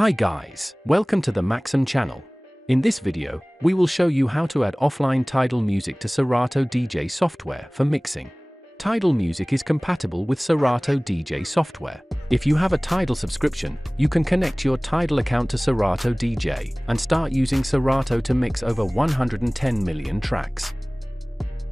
Hi guys, welcome to the Macsome channel. In this video, we will show you how to add offline Tidal music to Serato DJ software for mixing. Tidal music is compatible with Serato DJ software. If you have a Tidal subscription, you can connect your Tidal account to Serato DJ and start using Serato to mix over 110 million tracks.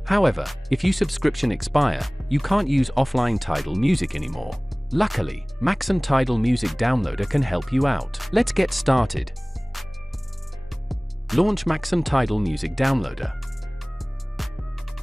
However, if your subscription expire, you can't use offline Tidal music anymore. Luckily, Macsome Tidal Music Downloader can help you out. Let's get started. Launch Macsome Tidal Music Downloader.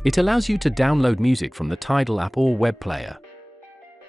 It allows you to download music from the Tidal app or web player.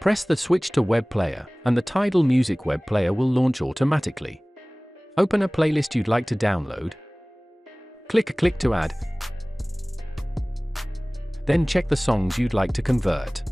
Press the switch to web player, and the Tidal Music web player will launch automatically. Open a playlist you'd like to download. Click a Click to add. Then check the songs you'd like to convert.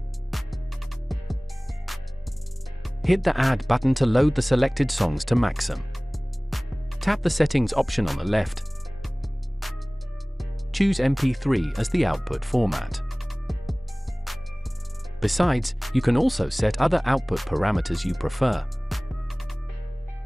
Hit the Add button to load the selected songs to Macsome. Tap the Settings option on the left. Choose MP3 as the output format. Besides, you can also set other output parameters you prefer.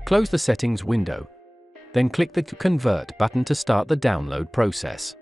Close the settings window. Then click the Convert button to start the download process.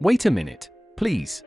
Wait a minute, please.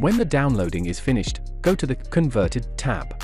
When the downloading is finished, go to the Converted tab.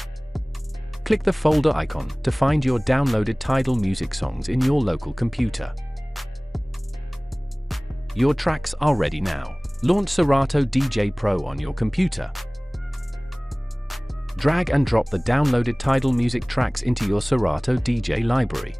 Click the folder icon to find your downloaded Tidal music songs in your local computer. Your tracks are ready now. Launch Serato DJ Pro on your computer. Drag and drop the downloaded Tidal music tracks into your Serato DJ library.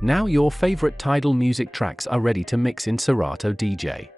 Now your favorite Tidal music tracks are ready to mix in Serato DJ.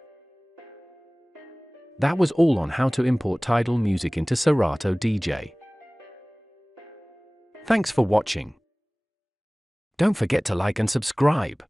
That was all on how to import Tidal music into Serato DJ. Thanks for watching. Don't forget to like and subscribe.